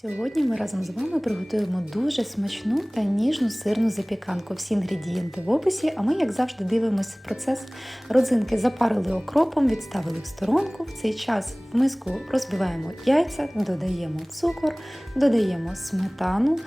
Сьогодні ми разом з вами приготуємо дуже смачну та ніжну сирну запіканку. Всі інгредієнти в описі, а ми, як завжди, дивимося процес. Родзинки запарили окропом, відставили в сторонку. В цей час в миску розбиваємо яйця, додаємо цукор, додаємо сметану.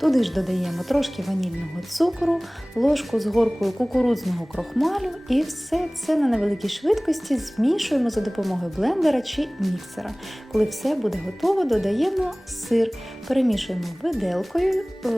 Туди ж додаємо трошки ванільного цукру, ложку з горкою кукурудзного крохмалю і все це на невеликій швидкості змішуємо за допомогою блендера чи міксера. Коли все буде готово, додаємо сир, перемішуємо виделкою е,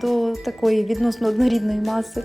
до такої відносно однорідної маси.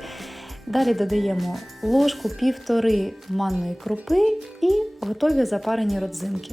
Далі додаємо ложку півтори манної крупи і готові запарені родзинки.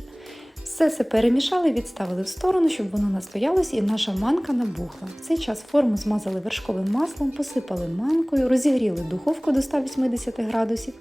Все це перемішали, відставили в сторону, щоб воно настоялось і наша манка набухла. В цей час форму змазали вершковим маслом, посипали манкою, розігріли духовку до 180 градусів.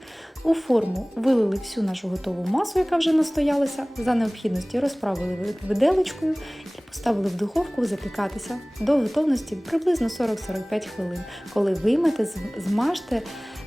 У форму вилили всю нашу готову масу, яка вже настоялася. За необхідності розправили виделочкою і поставили в духовку запікатися до готовності приблизно 40-45 хвилин. Коли виймете, змажте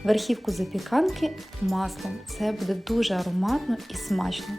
верхівку запіканки маслом. Це буде дуже ароматно і смачно.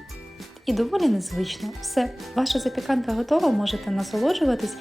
І доволі незвично. Все, ваша запіканка готова, можете насолоджуватись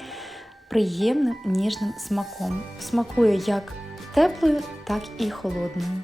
приємним ніжним смаком. Смакує як теплою, так і холодною.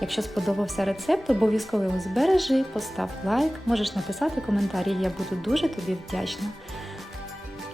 Якщо сподобався рецепт, обов'язково його збережи, постав лайк, можеш написати коментарі, я буду дуже тобі вдячна.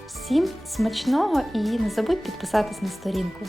Всім смачного і не забудь підписатись на сторінку.